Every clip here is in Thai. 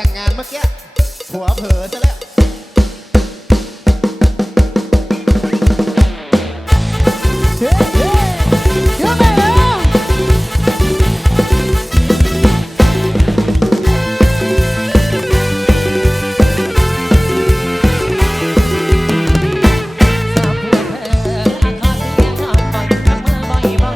แต่งงานเมื่อกี้ผัวเผลอซะแล้ว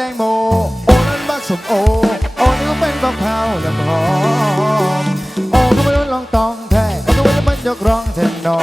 แตงโม โอ้นั้นบักสมโอ โอ้นี่ก็เป็นบักเผาลำหอม โอ้ก็ไม่รู้ลองตองแท้โอ้ก็ไม่รู้มันยกร้องแทนน้อ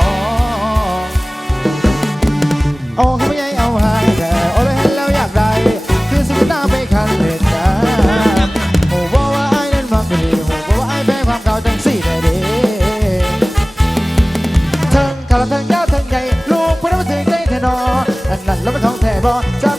ง โอ้ก็ไม่ใหญ่เอาหายแต่โอ้เลยเห็นแล้วอยากได้ คือสิ่หน้าไปคันเด็ดการโอ้ว่าว่าไอ้นั้นมากดีโอ้ว่าว่าไอ้แพ้ความเก่าจังสี่ได้ดีเทิงกะละทั้งยาวเทิงใหญ่ลูกเพื่อนมาถึงได้แทนนออันนั้นแล้วมันของแท้บอจ้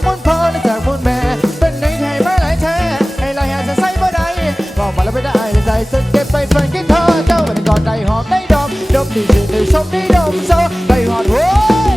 ชมได้ดมโซไปหอดโว้ย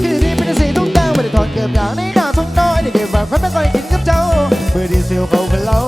คือที่เป็นสีตุ้งตาไม่ได้ถอดเก็บอย่างในหน้าท้องน้อยในเก็บแบบพันไม่ค่อยกินกับเจ้าเมื่อที่เซลเขาเป็นเรา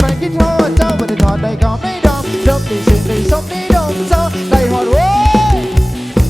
ไปคิดฮอดเจ้าบ่ได้ทอดได้กอไม่ดอมดมได้สิ่งได้สมได้ดมเจ้าได้หอดโว้ย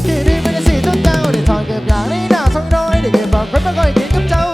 ที่ดีไม่ได้สิทุเจ้าได้ทอดเก็บอย่างได้หน้าสองร้อยได้เก็บบอกไว้บ่ค่อยกินกับเจ้า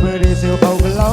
เมื่อนี้สิวเอาไปเล่า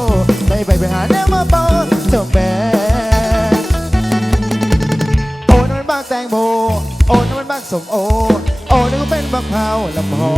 ได้ไปไปหาแนวมาเป่าสมแบโอ้นั่นมันบักแตงโมโอ้นั่นมันบักสมโอโอ้นั่นก็เป็นบักเผาลำหอ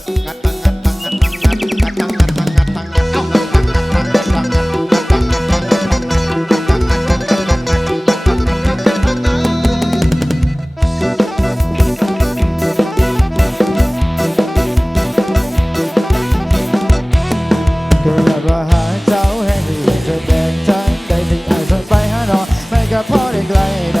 ไกล้